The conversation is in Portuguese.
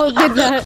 Oh, did that.